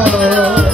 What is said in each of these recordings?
Oh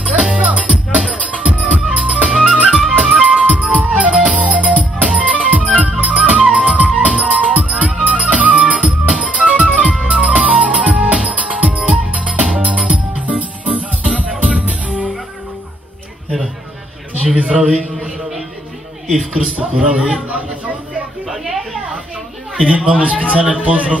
Един много специален поздрав.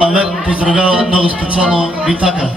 Амет поздравява много специално Витака.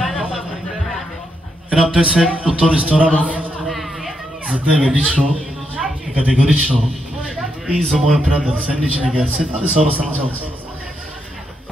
Една песен от Тони Сторанов за тебе лично и категорично и за моя приятел Сенличен Герсен, а не са разсълчалци.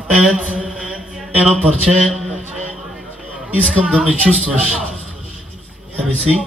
Ед, едно парче Искам да ме чувстваш. Еми си?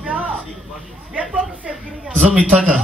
За Митака.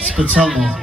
Специално.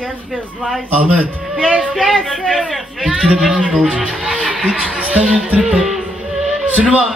без 20. Ахмед, Без 10. bitki de benim de olacak. Hiç stajyer tripe. Süleyman.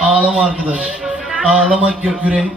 Ağlama arkadaş. Ağlamak yok yüreğim.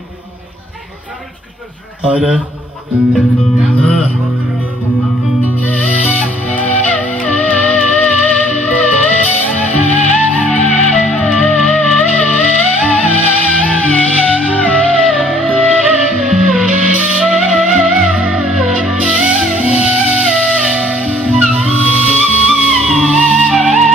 Hayır.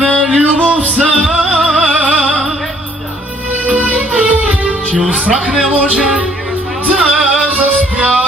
Отснеме любовта, че от страх не може да заспя.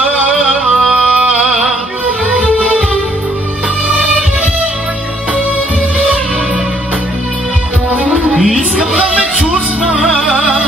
Искам да ме чувстваш,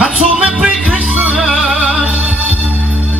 ако ме прегръщаш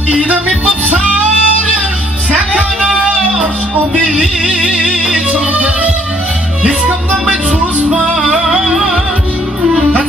и да ми повтаряш всяка нощ. Обичам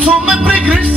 ако ме прегръщаш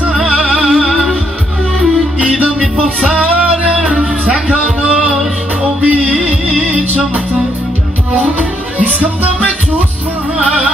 и да ми повтаряш всяка нощ. Обичам те. Искам да ме чувстваш,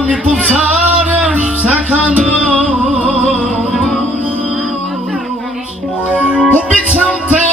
и да ми повтаряш всяка нощ. Обичам те.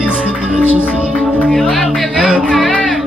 Искам да ме чувстваш. Една девятка е!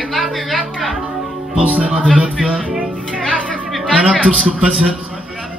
Една девятка! После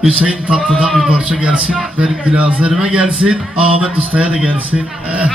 Hüseyin Tatlı'dan bir parça gelsin. Benim dilazerime gelsin. Ahmet Usta'ya da gelsin. Eh.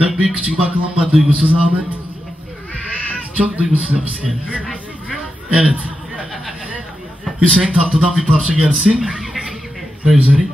Ben büyük küçük bakalım bakılanma duygusuz Ahmet. Çok duygusuz yapısı yani. Evet. Hüseyin Tatlı'dan bir parça gelsin. Ve üzeri.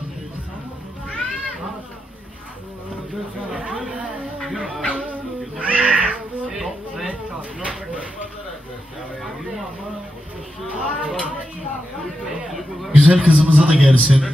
güzel kızımıza da gelsin.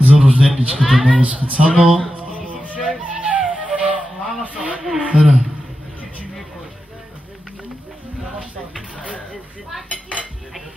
Zarujden içki tamo specjalno. Hera.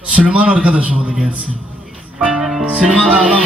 Süleyman arkadaşıma da gelsin. Süleyman ağlama.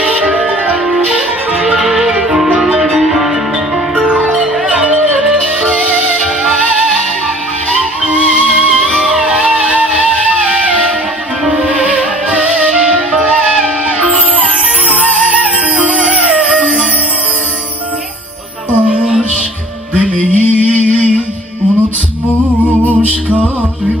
Demeyi unutmuş kalbim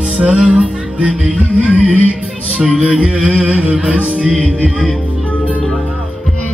Sev demeyi söyleyemez dilim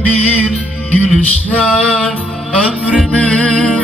Bir gülüşler ömrümü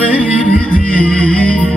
verirdim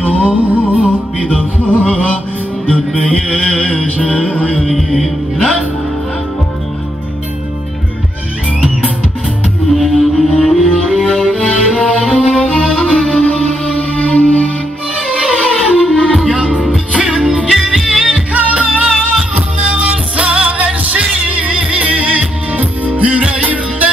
Yok bir daha dönmeyeceğim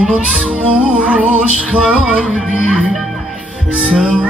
unutmuş kalbim. Sev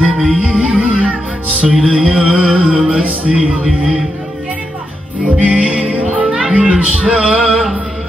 demeyi söyleyemez Bir gülüşle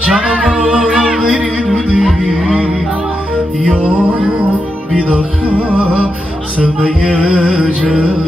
canımı verirdim. Yok bir daha sevmeyeceğim.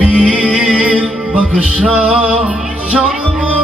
Bir bakışa canımı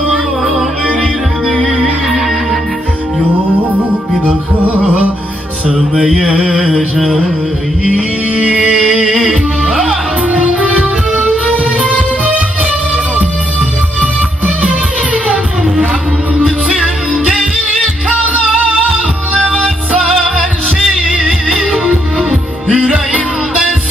Yok bir daha sevmeyeceğim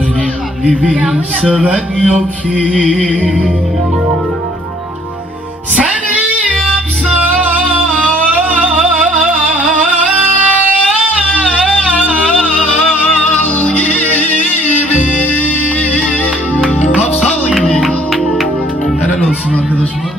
Benim gibi seven yok ki Seni yapsal gibi Hapsal gibi Helal olsun arkadaşıma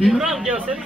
Bravo gel seni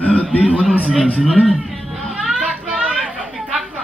Evet bir onu olsun gelsin öyle mi? Takla! Takla!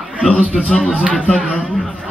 Takla! Takla! Takla!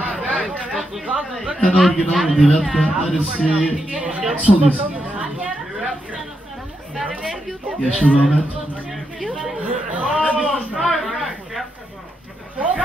Една оригинална девятка, аре си Солис. Yaşar Ahmet.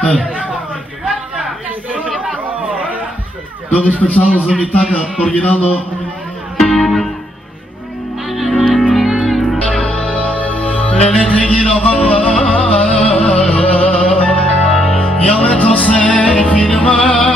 Evet. Много специално за Митага, оригинално Lele te girava Ya me tose firma